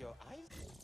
your eyes?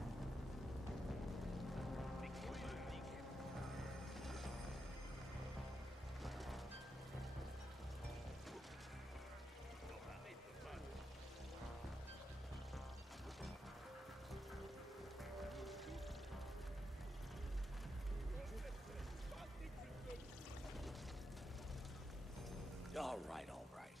All right, all right.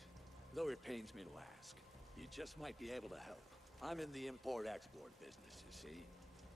Though it pains me to ask, you just might be able to help. I'm in the import-export business, you see.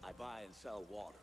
I buy and sell water.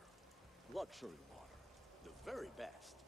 Luxury water. The very best.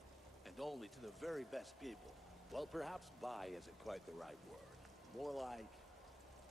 And only to the very best people. Well, perhaps buy isn't quite the right word. More like...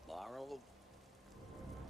borrow?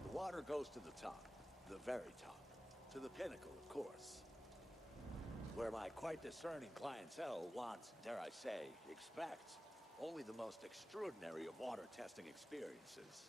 The water goes to the top. The very top. To the pinnacle, of course where my quite discerning clientele wants, dare I say, expects, only the most extraordinary of water testing experiences.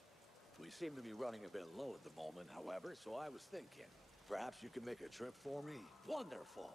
We seem to be running a bit low at the moment, however, so I was thinking, perhaps you could make a trip for me? Wonderful!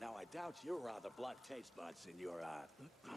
Now, I doubt your rather blunt taste buds in your, uh,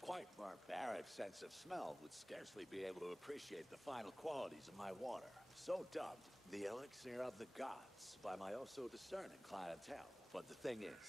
quite barbaric sense of smell would scarcely be able to appreciate the final qualities of my water. So dubbed, the elixir of the gods, by my also discerning clientele. But the thing is,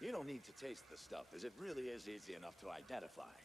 you don't need to taste the stuff, as it really is easy enough to identify.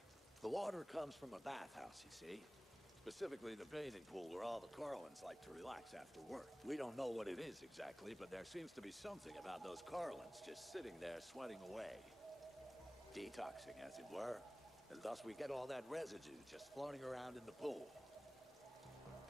The water comes from a bathhouse, you see. Specifically the bathing pool where all the Corellans like to relax after work. We don't know what it is exactly, but there seems to be something about those Corellans just sitting there sweating away. Detoxing, as it were. And thus we get all that residue just floating around in the pool.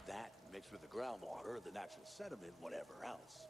That, mixed with the groundwater, the natural sediment, whatever else,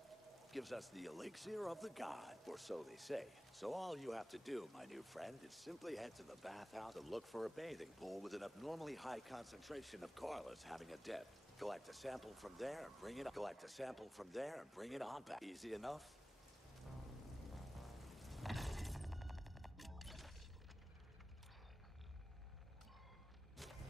gives us the elixir of the god, or so they say. So all you have to do, my new friend, is simply head to the bathhouse and look for a bathing pool with an abnormally high concentration of Carlas having a dip. Collect a sample from there and bring it up. Collect a sample from there and bring it on back. Easy enough?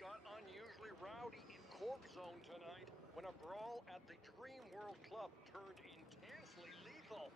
Got unusually rowdy in Corp Zone tonight when a brawl at the Dream World Club turned intensely lethal.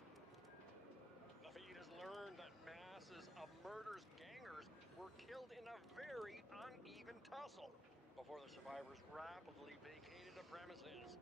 The feed has learned that masses of murder's gangers were killed in a very uneven tussle before the survivors rapidly vacated the premises.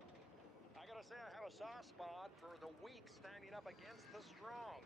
I gotta say, I have a soft spot for the weak standing up against the strong.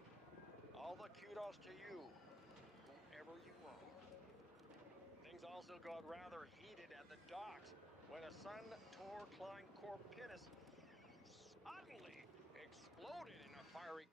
All the kudos to you, whoever you are. Things also got rather heated at the docks when a Sun Tor Klein Corpinus suddenly exploded in a fiery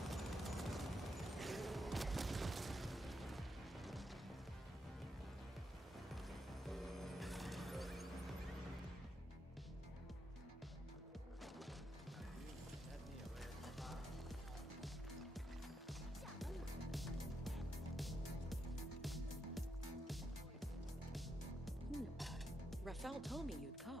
Rafal told me you'd come.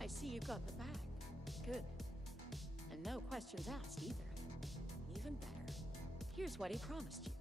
I see you've got the bag. Good. And no questions asked either. Even better. Here's what he promised you.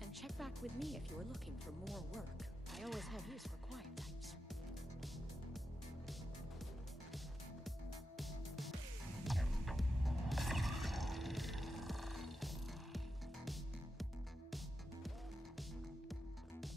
And check back with me if you are looking for more work. I always have use for quiet types.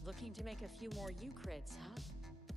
Looking to make a few more U-crits, huh?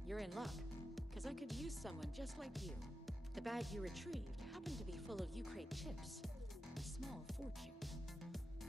You're in luck, because I could use someone just like you. The bag you retrieved happened to be full of U-crate chips. A small fortune.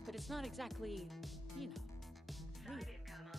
But it's not exactly, you know, real.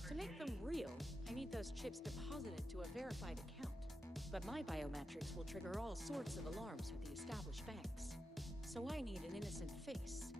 To make them real, I need those chips deposited to a verified account. But my biometrics will trigger all sorts of alarms with the established banks. So I need an innocent face.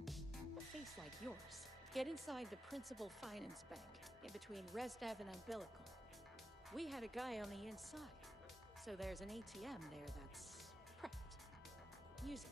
A face like yours. Get inside the Principal Finance Bank, in between Resdev and Umbilical. We had a guy on the inside, so there's an ATM there that's prepped. Use it.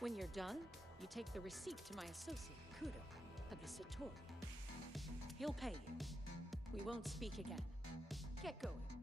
When you're done, you take the receipt to my associate, Kudo, of the Satori. He'll pay you. We won't speak again. Get going.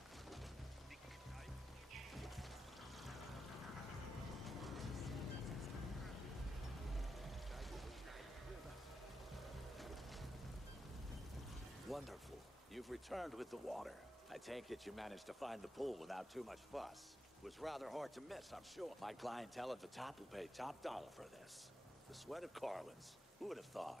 You've returned with the water. I take it you managed to find the pool without too much fuss. Was rather hard to miss, I'm sure. My clientele at the top will pay top dollar for this. The sweat of Carlins. Who would have thought?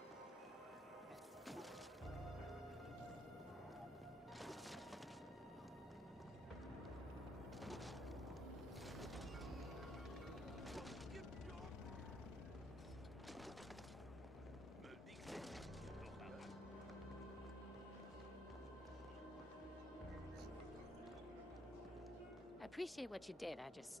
appreciate what you did, I just.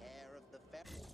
hair of the pharaoh.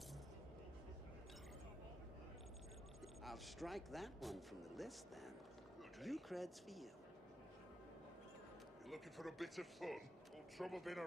I'll strike that one from the list then. You eh? creds for you. You're looking for a bit of fun? Or trouble been a...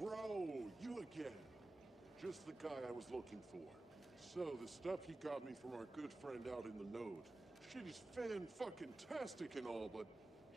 Bro, you again. Just the guy I was looking for. So, the stuff he got me from our good friend out in the node. Shit is fan-fucking-tastic and all, but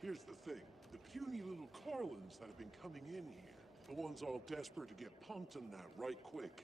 here's the thing. The puny little Carlins that have been coming in here. The ones all desperate to get pumped in that right quick.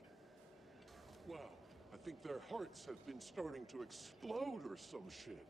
Well, I think their hearts have been starting to explode or some shit.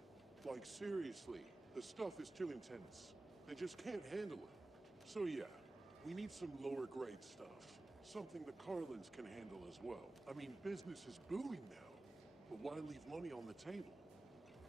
Like, seriously, the stuff is too intense. They just can't handle it. So yeah, we need some lower grade stuff. Something the Carlins can handle as well. I mean, business is booming now. But why leave money on the table?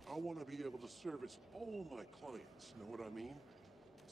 I want to be able to service all my clients, know what I mean?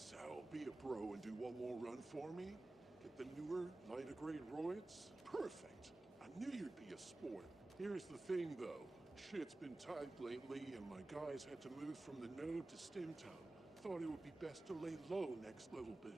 So, be a bro and do one more run for me? Get the newer, lighter grade roids? Perfect. I knew you'd be a sport. Here's the thing, though. Shit's been tight lately, and my guys had to move from the node to Stimtown. Thought it would be best to lay low next little bit.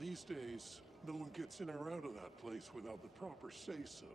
These days, no one gets in or out of that place without the proper say-so.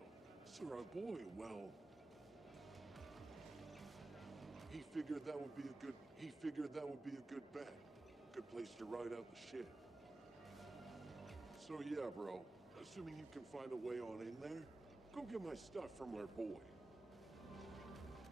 So our boy, well... He figured that would be a good... He figured that would be a good bet. Good place to ride out the shit. So yeah, bro. Assuming you can find a way on in there, go get my stuff from our boy.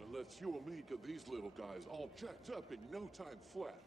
And let's you and me get these little guys all jacked up in no time flat.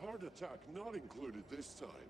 Heart attack not included this time.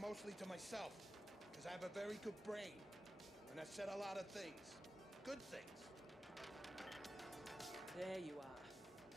Mostly to myself, because I have a very good brain. And I've said a lot of things. Good things. There you are.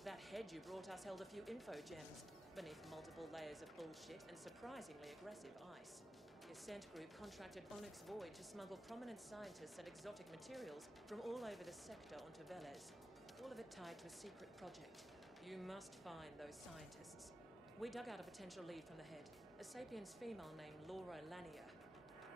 That head you brought us held a few info gems beneath multiple layers of bullshit and surprisingly aggressive ice. The Ascent Group contracted Onyx Void to smuggle prominent scientists and exotic materials from all over the sector onto Veles. All of it tied to a secret project. You must find those scientists. We dug out a potential lead from the head, a sapiens female named Laura Lanier.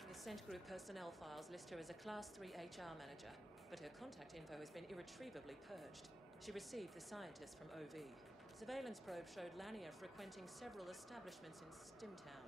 The Ascent Group personnel files list her as a Class 3 HR manager, but her contact info has been irretrievably purged. She received the scientist from OV. Surveillance probe showed Lania frequenting several establishments in Stimtown.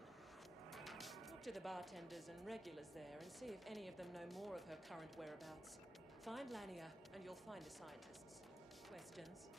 Talk to the bartenders and regulars there and see if any of them know more of her current whereabouts. Find Lania, and you'll find the scientists. Questions?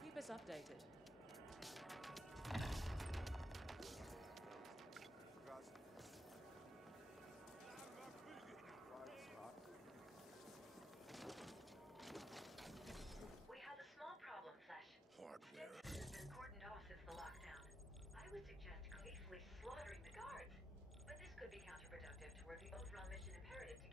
Keep us updated.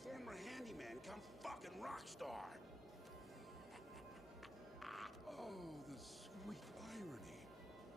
Former handyman, come fucking Rockstar. Oh, the sweet irony.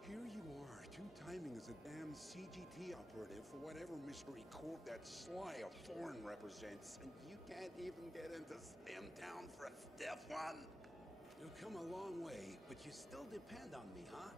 Here you are, two-timing as a damn CGT operative for whatever mystery corp that Sly of Foreign represents, and you can't even get into Stimtown for a stiff one? You've come a long way, but you still depend on me, huh?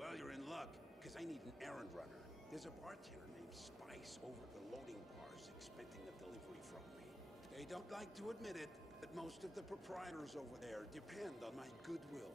Well, you're in luck, because I need an errand runner. There's a bartender named Spice over at the loading bars expecting a delivery. They don't like to admit it, but most of the proprietors over there depend on my goodwill.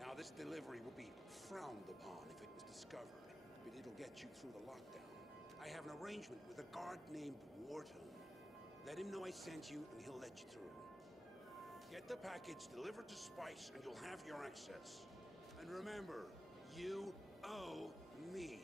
Now, this delivery will be frowned upon if it was discovered, but it'll get you through the lockdown. I have an arrangement with a guard named Wharton. Let him know I sent you, and he'll let you through. Get the package delivered to Spice, and you'll have your access. And remember, you owe me.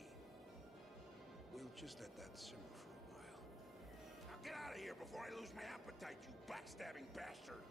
We'll just let that simmer here before I lose my appetite, you backstabbing bastard!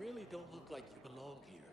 Really don't look like you belong here.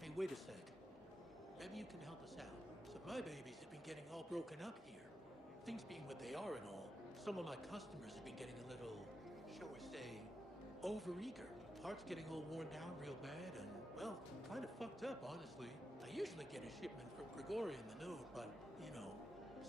Hey, wait a sec. Maybe you can help us out. So my babies have been getting all broken up here. Things being what they are and all, some of my customers have been getting a little, shall we say, overeager. Parts getting all worn down real bad and, well, kind of fucked up, honestly. I usually get a shipment from Grigori in the node, but, you know,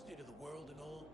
state of the world and all,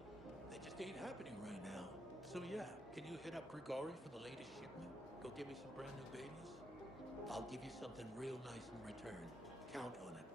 they just ain't happening right now. So yeah, can you hit up Grigori for the latest shipment? Go give me some brand new babies? I'll give you something real nice in return. Count on it.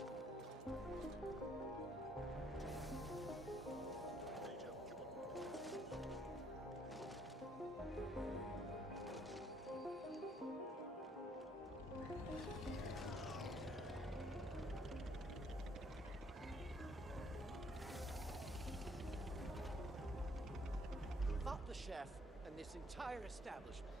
The chef and this entire establishment.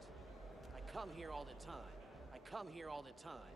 I come here all the time. I come here all the time.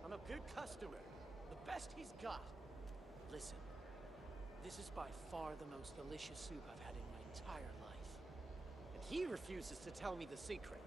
I'm a good customer. The best he's got. Listen, this is by far the most delicious soup I've had in my entire life. And he refuses to tell me the secret.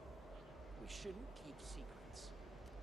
We shouldn't keep secrets.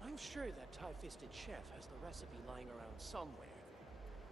I'm sure that tie-fisted chef has the recipe lying around somewhere.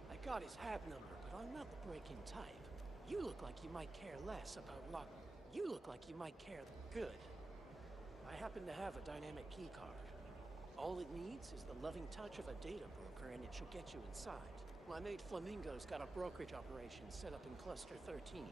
I got his hab number, but I'm not the break-in type. You look like you might care less about luck. You look like you might care good. I happen to have a dynamic key card. All it needs is the loving touch of a data broker and it should get you inside. My mate Flamingo's got a brokerage operation set up in Cluster 13.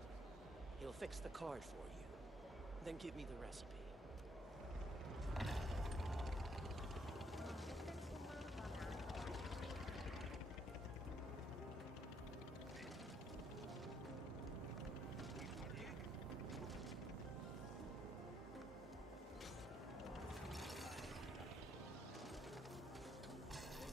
He'll fix the card for you. Then give me the recipe.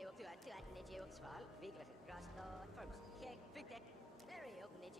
Moka nejo tu at tu at nejo sval vigla rasta first kek fikte very ok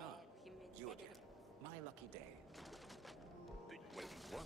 Ah, you again. My lucky day. For?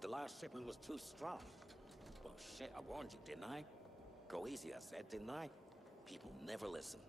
The last shipment was too strong. Well, shit, I warned you, didn't I? Go easy, I said, didn't I? People never listen.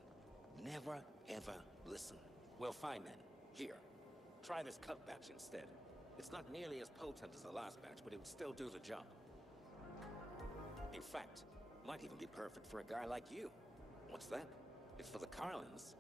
Never, ever listen. Well, fine then. Here. Try this cut batch instead. It's not nearly as potent as the last batch, but it would still do the job. In fact, might even be perfect for a guy like you. What's that? It's for the Carlins.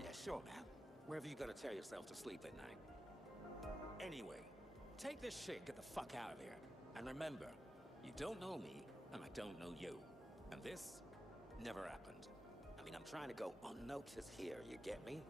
Yeah, sure, man. Wherever you gotta tear yourself to sleep at night. Anyway, take this shit, get the fuck out of here. And remember, you don't know me, and I don't know you. And this never happened. I mean, I'm trying to go unnoticed here, you get me?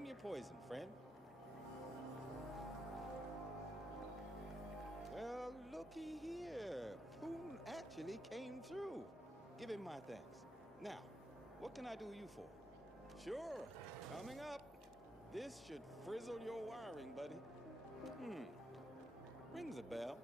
Name your poison, friend. Well, looky here. Poon actually came through. Give him my thanks. Now, what can I do you for? Sure, coming up. This should frizzle your wiring, buddy. Hmm. Rings a bell.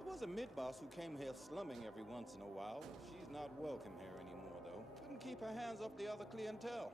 There was a mid-boss who came here slumming every once in a while. She's not welcome here anymore, though. Couldn't keep her hands off the other clientele.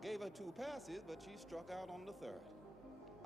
Gave her two passes, but she struck out on the third.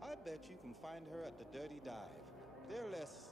I bet you can find her at the Dirty Dive. They're less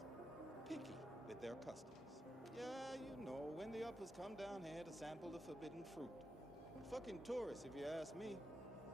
picky with their customers. Yeah, you know, when the uppers come down here to sample the forbidden fruit. Fucking tourists, if you ask me.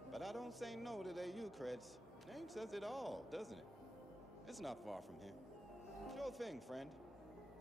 But I don't say no to their Eucreds. Name says it all, doesn't it? It's not far from here. Sure thing, friend.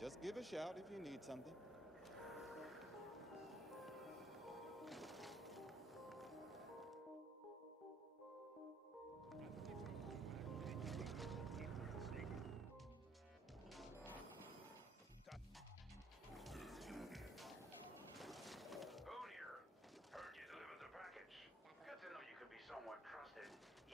Just give a shout if you need something.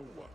Know what?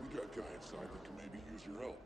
We got guy inside that can maybe use your help.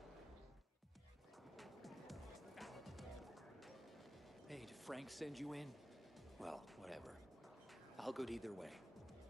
Hey, did Frank send you in? Well, whatever. I'll go either way.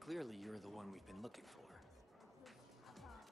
Clearly, you're the one we've been looking for.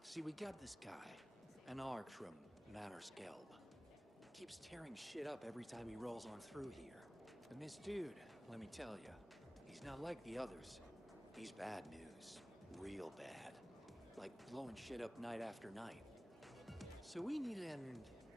See, we got this guy, an Ark from Mannerskelb. Keeps tearing shit up every time he rolls on through here. And this dude, let me tell you, he's not like the others. He's bad news. Real bad. Like blowing shit up night after night. So we need him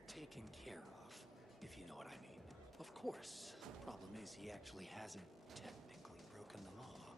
taken care of, if you know what I mean. Of course. Problem is, he actually hasn't technically broken the law.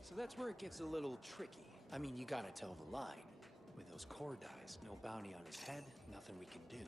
So that's where it gets a little tricky. I mean, you gotta tell the line. With those core dies, no bounty on his head, nothing we can do.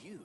You,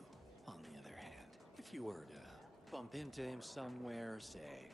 on the other hand, if you were to bump into him somewhere, say,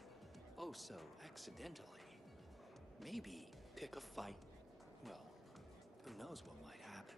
oh so accidentally, maybe pick a fight, who knows what might happen.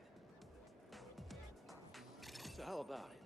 So how about it?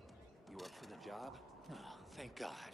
You up for the job? Oh, thank God.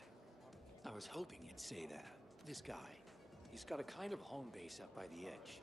I was hoping you'd say that. This guy, he's got a kind of home base up by the edge.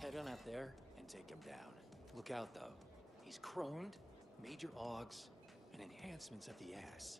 Head on out there and take him down. Look out, though. He's croned, major augs, and enhancements of the ass.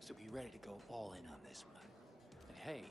So be ready to go all in on this one. And hey,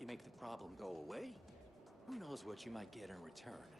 you make the problem go away, who knows what you might get in return.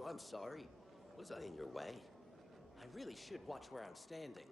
Oh, I'm sorry. Was I in your way? I really should watch where I'm standing.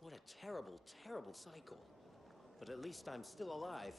What a terrible, terrible cycle. But at least I'm still alive.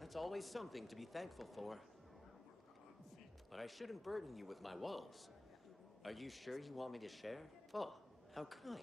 That's always something to be thankful for. But I shouldn't burden you with my woes. Are you sure you want me to share? Oh, how kind.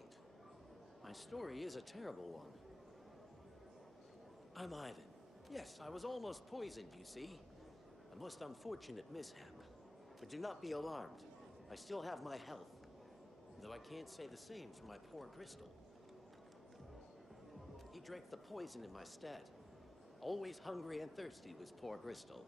My story is a terrible one. I'm Ivan. Yes, I was almost poisoned, you see. A most unfortunate mishap. But do not be alarmed. I still have my health. Though I can't say the same for my poor Crystal. He drank the poison in my stead. Always hungry and thirsty was poor Crystal.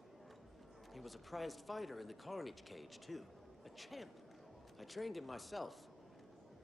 He was a prized fighter in the Carnage Cage, too. A champ. I trained him myself.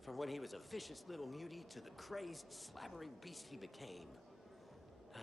From when he was a vicious little mutie to the crazed, slabbering beast he became. Ah,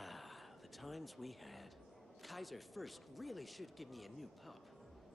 the times we had. Kaiser first really should give me a new pup.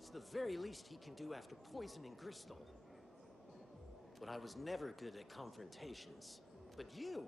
It's the very least he can do after poisoning Crystal. But I was never good at confrontations. But you!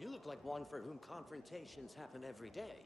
You look like one for whom confrontations happen every day.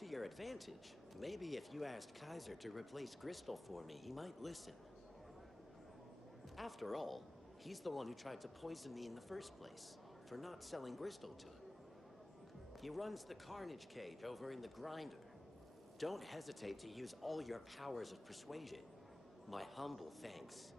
To your advantage. Maybe if you asked Kaiser to replace Crystal for me, he might listen. After all, he's the one who tried to poison me in the first place, for not selling Crystal to him. He runs the Carnage Cage over in the Grinder. Don't hesitate to use all your powers of persuasion. My humble thanks.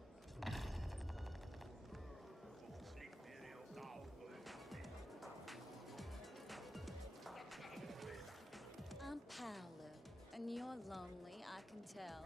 I'm Paolo, and you're lonely, I can tell.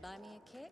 Buy me a kick?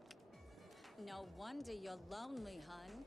No wonder you're lonely, hun.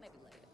Maybe later.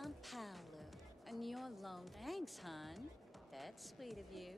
I'm Paolo, and you're lonely. Thanks, hun. That's sweet of you.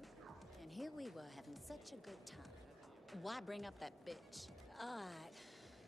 Here we were having such a good time. Why bring up that bitch? Alright,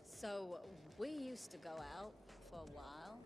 so we used to go out for a while.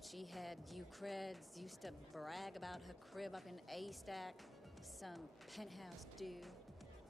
She had you creds, used to brag about her crib up in A-Stack. Some penthouse dude.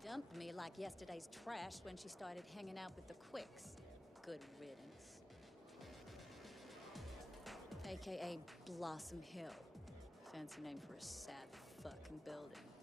Dumped me like yesterday's trash when she started hanging out with the quicks. Good riddance. AKA Blossom Hill. Fancy name for a sad fucking building.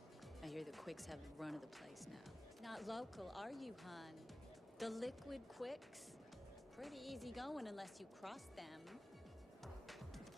I hear the Quicks have the run of the place now. Not local, are you, hon? The Liquid Quicks? Pretty easy going unless you cross them.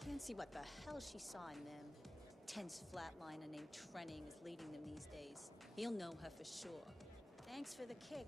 Can't see what the hell she saw in them. Tense flatliner named Trenning is leading them these days. He'll know her for sure. Thanks for the kick.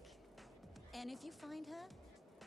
And if you find her,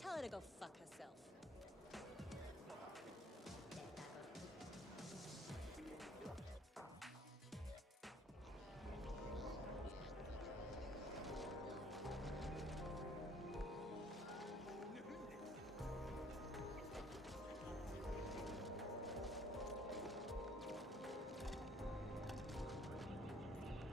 tell her to go fuck herself.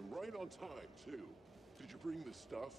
And right on time, too. Did you bring the stuff?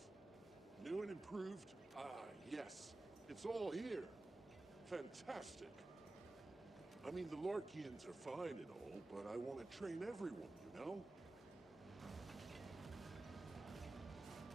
New and improved? Ah, yes. It's all here. Fantastic. I mean, the Larkians are fine and all, but I want to train everyone, you know?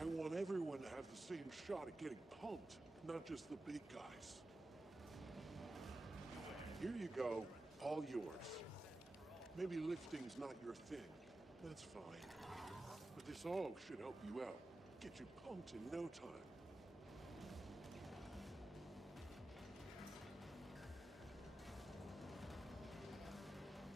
I want everyone to have the same shot at getting pumped, not just the big guys. Here you go, all yours. Maybe lifting's not your thing, that's fine. But this all should help you out, get you pumped in no time.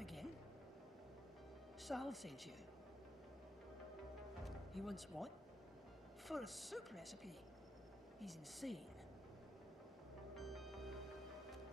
Again? Sal sent you. He wants what? For a soup recipe. He's insane.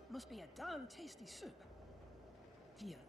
Must be a damn tasty soup. Here,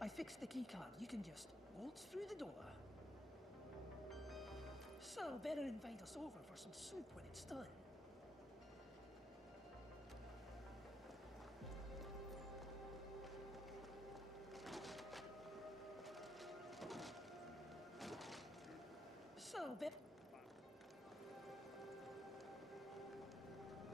I fixed the keycard. You can just waltz through the door. Sal better invite us over for some soup when it's done.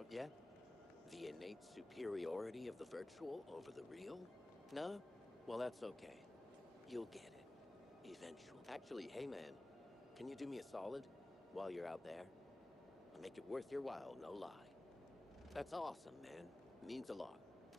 Out yet? The innate superiority of the virtual over the real? No? Well, that's okay. You'll get it. Eventually. Actually, hey man, can you do me a solid while you're out there? I'll make it worth your while, no lie. That's awesome, man. Means a lot.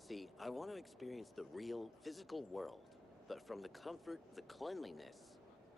See, I want to experience the real physical world, but from the comfort, the cleanliness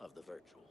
of the virtual.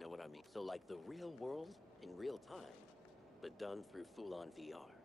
Know what I mean? So like the real world in real time, but done through full-on VR.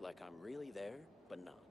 Like I'm really there, but not.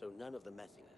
So none of the messiness.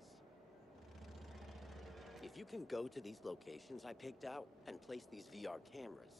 If you can go to these locations I picked out and place these VR cameras,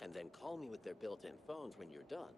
and then call me with their built-in phones when you're done,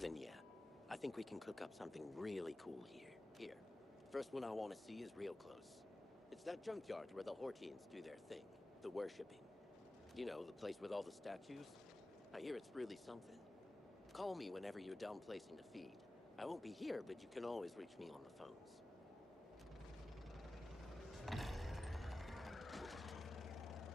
then yeah, I think we can cook up something really cool here. Here. First one I want to see is real close. It's that junkyard where the Hortians do their thing, the worshipping. You know, the place with all the statues? I hear it's really something. Call me whenever you're done placing the feed. I won't be here, but you can always reach me on the phones.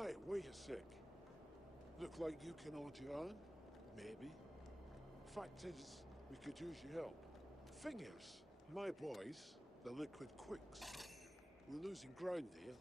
Wait a sec. Look like you can hold your own? Maybe. Fact is, we could use your help. Is, my boys, the Liquid Quicks, we're losing ground here.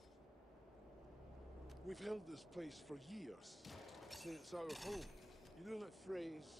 We've held this place for years, since our home. You know that phrase,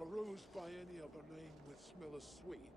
a rose by any other name would smell as sweet?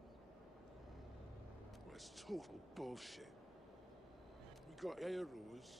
Well, it's total bullshit. We got Air Rose,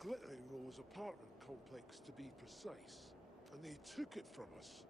Glittering Rose apartment complex to be precise, and they took it from us.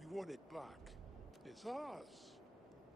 We want it back. It's ours.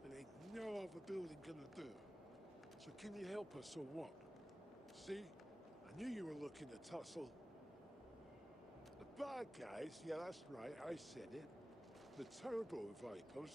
And ain't no other building gonna do. So can you help us or what? See? I knew you were looking to tussle. The bad guys, yeah, that's right, I said it. The Turbo Vipers.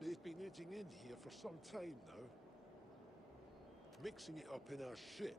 They've been edging in here for some time now. Mixing it up in our shit.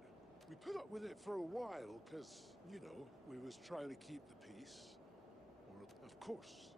We put up with it for a while, because, you know, we was trying to keep the peace. Or, of course,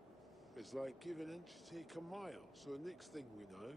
it's like giving inch to take a mile. So the next thing we know,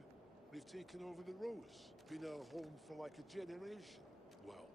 we've taken over the Rose. Been our home for like a generation. Well,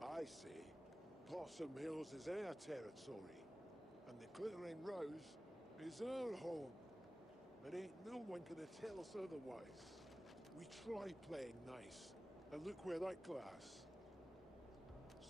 I say, Blossom Hills is our territory. And the Glittering Rose is our home. And ain't no one gonna tell us otherwise. We try playing nice, and look where that glass.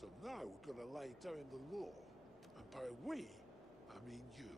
So now we're gonna lay down the law. And by we, I mean you.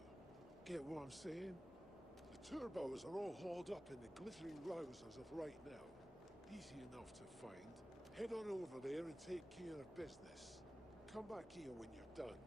Get what I'm saying? The turbos are all hauled up in the Glittering Rose as of right now. Easy enough to find. Head on over there and take care of business. Come back here when you're done.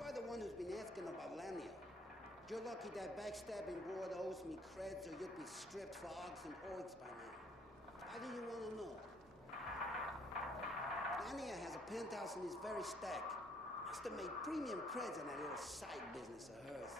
You're the one who's been asking about Lamia. You're lucky that backstabbing broad owes me creds or you'd be stripped for odds and orgs by now. Why do you want to know? Lamia has a penthouse in his very stack. Must have made premium creds in that little side business of hers.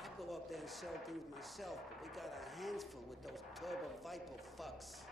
I'll go up there and sell things myself, but we got our hands full with those Turbo Viper fucks.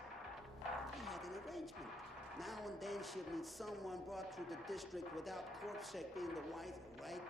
We had an arrangement. Now and then she'd need someone brought through the district without CorpSec being the wiser, right?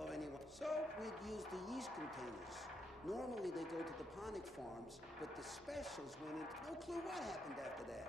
Or anyone. So we'd use the yeast containers. Normally they go to the Ponic farms, but the specials went into... No clue what happened after that.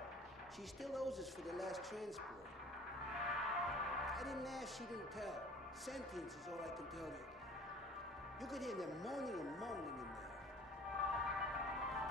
She still owes us for the last transport. I didn't ask, she didn't tell. Sentience is all I can tell you. You could hear them moaning and mumbling in there.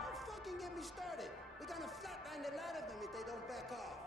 Don't fucking get me started. We're gonna flatline a lot of them if they don't back off.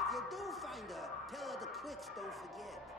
If you do find her, tell her the quicks don't forget.